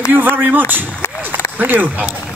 Thank you very much. Thank you.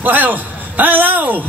Well, hello!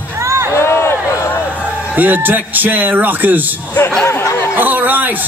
You deck chair rockers. All right.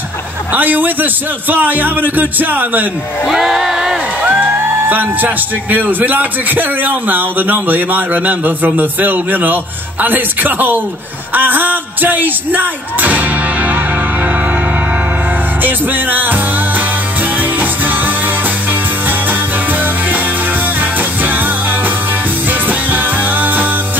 Are you with us so far? You having a good time then? Yeah! Fantastic news. We'd like to carry on now, the number you might remember from the film, you know, and it's called A Hard Day's Night.